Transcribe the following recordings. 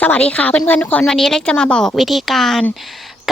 สวัสดีค่ะเพื่อนๆทุกคนวันนี้เล็กจะมาบอกวิธีการ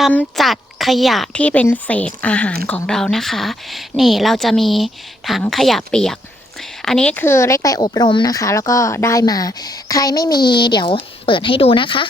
กำจัดขยะที่เป็นเศษอาหารของเรานะคะ นี่เราจะมีถังขยะเปียก อันนี้คือเล็กไปอบรมนะคะ แล้วก็ได้มา ใครไม่มีเดี๋ยวเปิดให้ดูนะคะ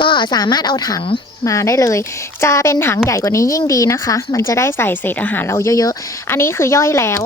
ก็สามารถเอาถังมาได้เลย จะเป็นถังใหญ่กว่านี้ยิ่งดีนะคะ มันจะได้ใส่เศษอาหารเราเยอะๆ อันนี้คือย่อยแล้ว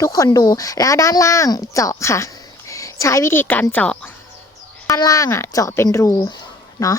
ทุกคนดูแล้วด้านล่างเจาะค่ะ ใช้วิธีการเจาะานล่างอะ เจาะเป็นรูเนาะ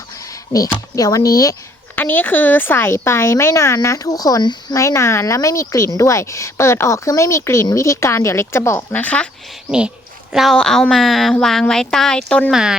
นี่ เดี๋ยววันนี้ อันนี้คือใส่ไปไม่นานนะ ทุกคนไม่นานแล้วไม่มีกลิ่นด้วย เปิดออกคือไม่มีกลิ่นวิธีการเดี๋ยวเล็กจะบอกนะคะ นี่ เราเอามาวางไว้ใต้ต้นไม้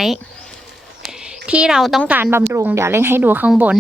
ที่เราต้องการบำรุง เดี๋ยวเล็กให้ดูข้างบน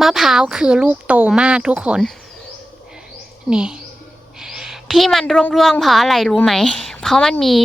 มะพร้าวคือลูกโตมากทุกคน นี่ ที่มันร่วงๆเพราะอะไรรู้ไหม เพราะมันมี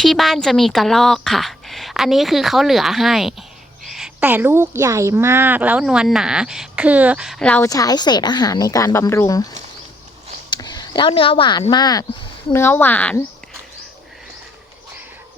ที่บ้านจะมีกระรอกค่ะ อันนี้คือเขาเหลือให้ แต่ลูกใหญ่มากแล้วนวลหนา คือเราใช้เศษอาหารในการบำรุง แล้วเนื้อหวานมาก เนื้อหวาน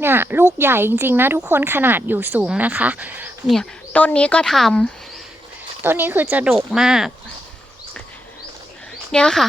เนี่ยลูกใหญ่จริงๆนะทุกคนขนาดอยู่สูงนะคะ เนี่ยต้นนี้ก็ทำต้นนี้คือจะดกมาก เนี่ยค่ะ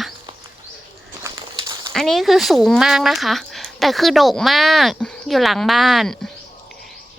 อันนี้คือสูงมากนะคะ แต่คือโดกมากอยู่หลังบ้าน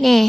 นี่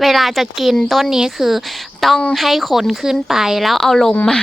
เวลาจะกินต้นนี้คือต้องให้คนขึ้นไปแล้วเอาลงมา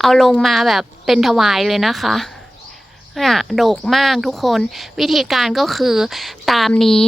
เอาลงมาแบบเป็นถวายเลยนะคะเนี่ยโดกมากทุกคนวิธีการก็คือตามนี้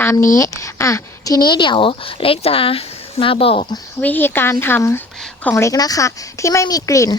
ตามนี้ อะ ทีนี้เดี๋ยวเล็กจะมาบอกวิธีการทำของเล็กนะคะ ที่ไม่มีกลิ่น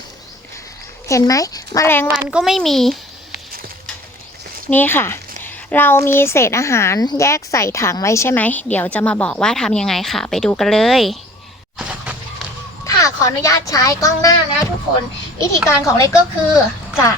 เห็นไหมมแมลงวันก็ไม่มี นี่ค่ะ เรามีเศษอาหารแยกใส่ถังไว้ใช่ไหม เดี๋ยวจะมาบอกว่าทำยังไงค่ะ ไปดูกันเลย ค่ะขออนุญาตใช้กล้องหน้านะทุกคน วิธีการของเล็กก็คือจะ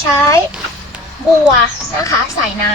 ใช้บัวนะคะ ใส่น้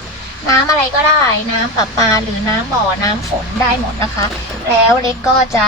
ำน้ำอะไรก็ได้ น้ำประปาหรือน้ำบ่อน้ำฝนได้หมดนะคะ แล้วเล็กก็จะ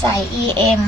ใส่ EM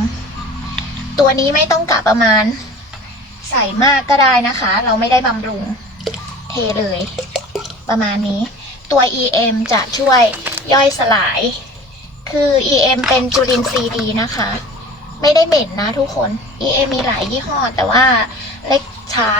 ตัวนี้ไม่ต้องกะประมาณ ใส่มากก็ได้นะคะ เราไม่ได้บำรุง เทเลย ประมาณนี้ ตัว EM จะช่วยย่อยสลาย คือ EM เป็นจุลินทรีย์ดีนะคะ ไม่ได้เหม็นนะทุกคน EM มีหลายยี่ห้อ แต่ว่าเล็กใช้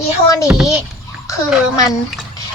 ยี่ห้อนี้คือมัน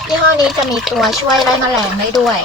ยี่ห้อนี้จะมีตัวช่วยไล่แมลงได้ด้วย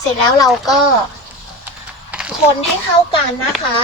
เสร็จแล้วเราก็คนให้เข้ากันนะคะ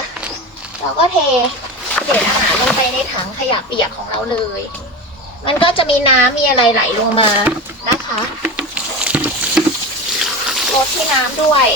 เราก็เทเศษอาหารลงไปในถังขยะเปียกของเราเลย มันก็จะมีน้ำมีอะไรไหลลงมานะคะลดที่น้ำด้วย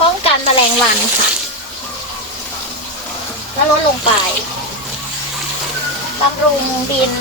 ป้องกันแมลงวันค่ะ แล้วลดลงไปบำรุงดิน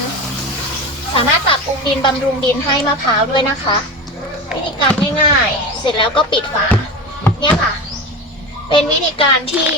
สามารถปรับปรุงดินบำรุงดินให้มะพร้าวด้วยนะคะ วิธีการง่ายๆ เสร็จแล้วก็ปิดฝาเนี่ยค่ะ เป็นวิธีการที่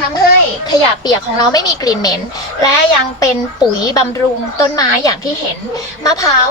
ทำให้ขยะเปียกของเราไม่มีกลิ่นเหม็น และยังเป็นปุ๋ยบำรุงต้นไม้อย่างที่เห็นมะพร้าว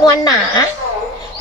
นวลหนา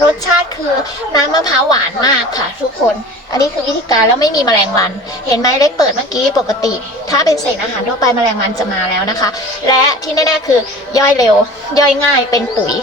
รสชาติคือน้ำมะพร้าวหวานมากค่ะทุกคน อันนี้คือวิธีการแล้วไม่มีแมลงวัน เห็นไหมเล็กเปิดเมื่อกี้ปกติ ถ้าเป็นเศษอาหารทั่วไปแมลงวันจะมาแล้วนะคะ และที่แน่ๆคือย่อยเร็ว ย่อยง่ายเป็นปุ๋ย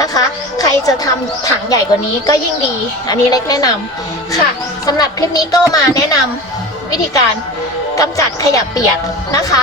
นะคะ ใครจะทำถังใหญ่กว่านี้ก็ยิ่งดี อันนี้เล็กแนะนำค่ะสำหรับคลิปนี้ก็มาแนะนำวิธีการ กำจัดขยะเปียกนะคะ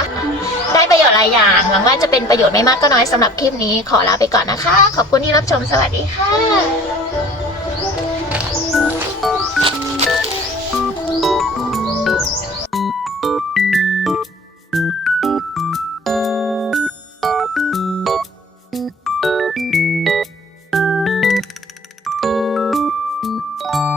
ได้ประโยชน์หลายอย่างหวังว่าจะเป็นประโยชน์ไม่มากก็น้อยสำหรับคลิปนี้ขอลาไปก่อนนะคะ ขอบคุณที่รับชมสวัสดีค่ะ